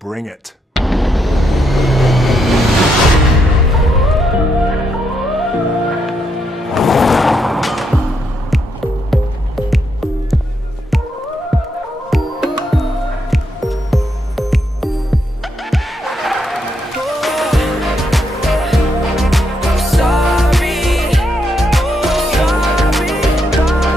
Bring it.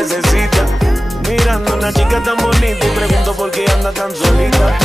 necesita. Mirando a una chica tan bonita y pregunto por qué anda tan solita.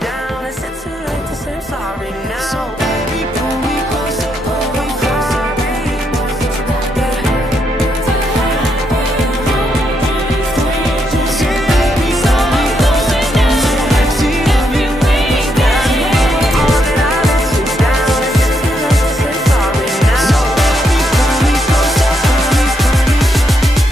down. I said too late to say I'm sorry now. So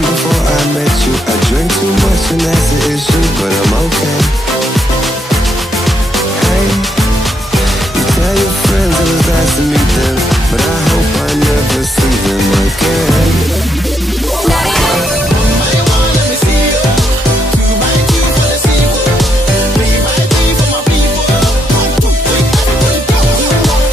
before I met you. I drank too much and that's the issue, but I'm okay.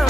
You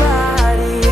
down.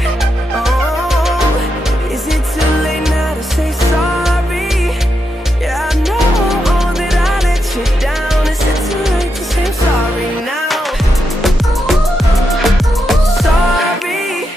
Oh, is it too late now to say sorry Yeah, I know how that hit you down and it's too late to say sorry now? Sorry.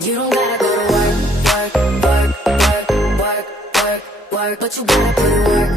You don't gotta go to work, work, work, work, work, work, work, but you gotta put work,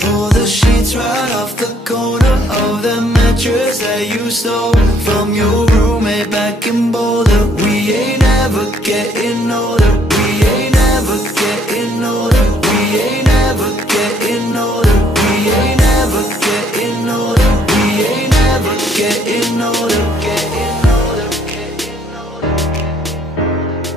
Pull the sheets right off the corner of the mattress that you stole from your roommate back in Boulder. We ain't ever getting older. We ain't ever getting older. We ain't ever getting older. We ain't ever getting older. We ain't ever getting older. Getting older. Getting older.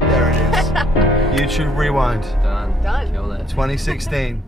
There it is. YouTube Rewind Done. Done. Killed it. 2016.